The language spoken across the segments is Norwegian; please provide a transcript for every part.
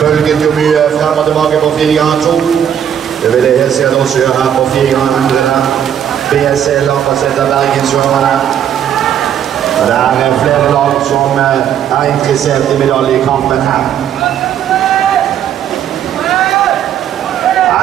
flyter jo mye frem og tilbake på 4 ganger 2. Det vil jeg helt sikkert også gjøre her på 4 ganger 100 der. BSC Lambertseter Bergensjøerne. Det er flere lag som eh, er interessert i medaljekampen her.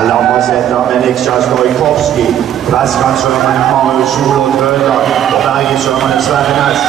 Lambertseter med Nikša Stojkovskij. Vestkantsjøerne Marius Solot Rødal og Bergensjøerne Sverre Næss.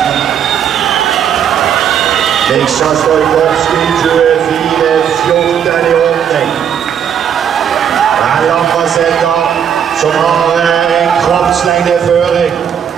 Nikša Stojkovskij 24-14 i åpning. Er Lambertseter som har en en kroppslengdeføring.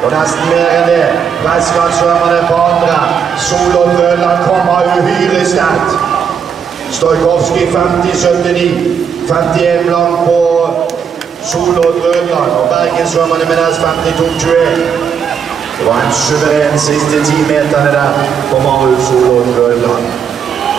Og nesten mer enn det. Vestkantsjøerne på andre. Solot Rødland kommer uhyre sterkt. Stojkovskij 50-79. 51 blank på Solod Rødland og Bergensrømmerne med deres 52-21. Det var en suveren siste timeterne der på Marius Solon Rødland.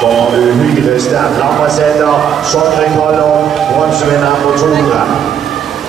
Kommer uhyre sterk Lambertseter, Sondre Kallon, bronsevinner på Tore.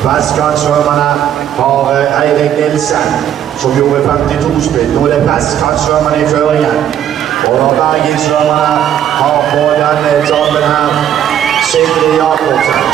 Vestkantsvømmerne har eh, Eirik Nilsen, som gjorde 52-spill. Nå er det vestkantsvømmerne i føringen. Og når Bergensvømmerne har på denne etappen her Sindre Jacobsen.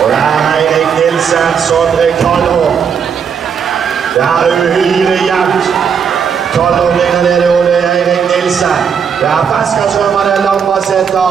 Og det er Eirik som det Kallå. Det er uhyre jevnt. Kallå vinner det, og det er Eirik Nilsen. Det er Feskersvømmerne, Lambertseter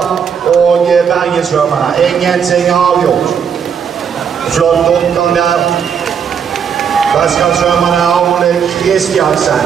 og Bergensvømmerne. Ingenting er avgjort. Flott oppgang der. Feskersvømmerne er Arne Kristiansen.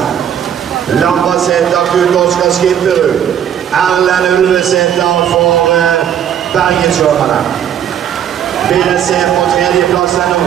Lambertseter Knut Oskar Skipperud. Erlend Ulvesæter for uh, Bergensstrømmerne. BSC på tredjeplass nå.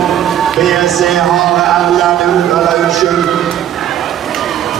BSC har Erlend eller unnskyld.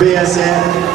BSC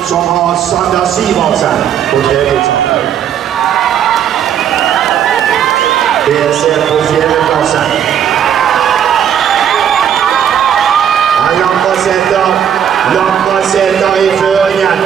som har Sander Sivertsen på tredjeplass. BSC på fjerdeplassen. Lambertseter. Lambertseter i føringen.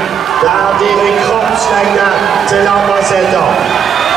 Der blir det kroppslengde til Lambertseter.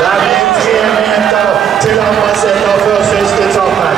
Der blir det tre meter til Lambertseter før siste etappen.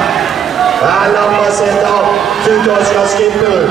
Det er Skipperud.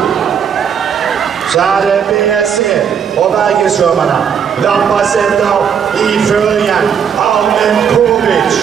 Så er det BSC og Bergensvømmerne. Lambertseter i føringen. Armen Kovic.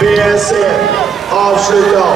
BSC avslutter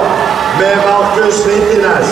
med Markus Rittenes.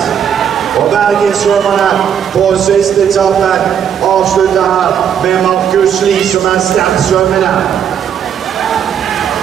Og Bergensvømmerne på siste etappen avslutter her med Markus Lie, som er sterkt svømmende.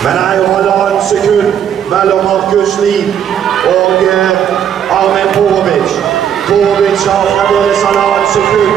Men det er jo halvannet sekund mellom Markus Lie og eh, Armen Porovic. Porovic har fremdeles halvannet sekund.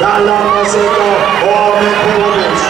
Der lander sikker og Armen Porovic.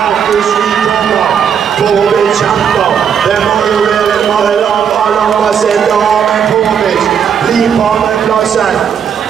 Markus Lie kommer. Porovic kjemper. Det må jo være Mariland Lambertseter og Armen Porovic. Lie på andreplassen.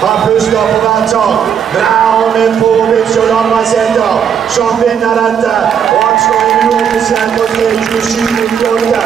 Han puster på hver tak. Men det er Armen Porovic og Lambertseter som vinner dette. Og han slår inn uoffisielt på 3.27,98.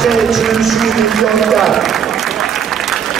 3.27,98.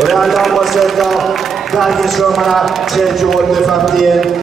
Og det er Lambertseter, Bergensvømmerne 3.28,51.